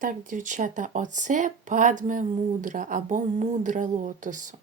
Так, дівчата, оце падме мудра або мудра лотосу.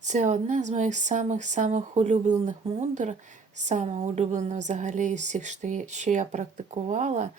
Це одна з моїх самих-самих улюблених мудр, сама улюблена взагалі всіх, що я практикувала.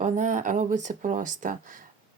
Вона робиться просто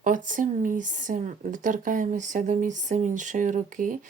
оцим місцем, доторкаємося до місця іншої руки,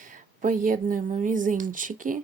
поєднуємо мізинчики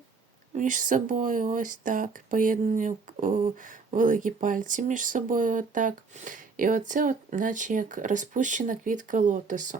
між собою, ось так, поєднані о, великі пальці між собою, отак. І оце, от, наче як розпущена квітка лотосу.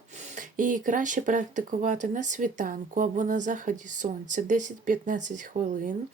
Її краще практикувати на світанку або на заході сонця 10-15 хвилин.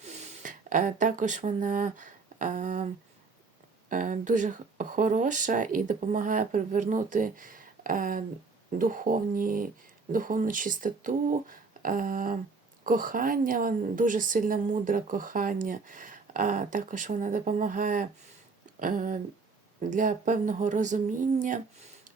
Е, Також вона е, е, дуже хороша і допомагає привернути е, духовні, духовну чистоту, е, кохання, дуже сильно мудре кохання. А також вона допомагає е, для певного розуміння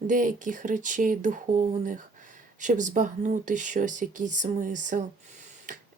деяких речей духовних, щоб збагнути щось, якийсь смисл.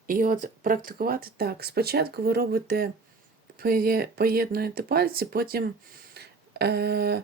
І от практикувати так. Спочатку ви робите, поєднуєте пальці, потім е,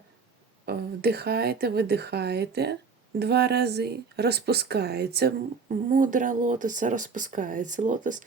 вдихаєте, видихаєте два рази, розпускається мудра лотоса, розпускається лотос.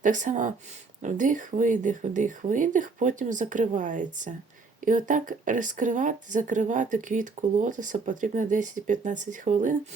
Так само вдих, видих, вдих, видих, потім закривається. І отак розкривати, закривати квітку лотоса потрібно 10-15 хвилин.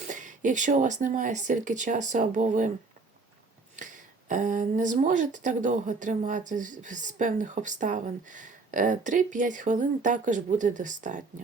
Якщо у вас немає стільки часу, або ви е, не зможете так довго тримати з- певних обставин, е, 3-5 хвилин також буде достатньо.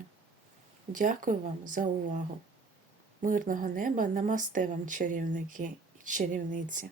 Дякую вам за увагу. Мирного неба, намасте вам, чарівники і чарівниці.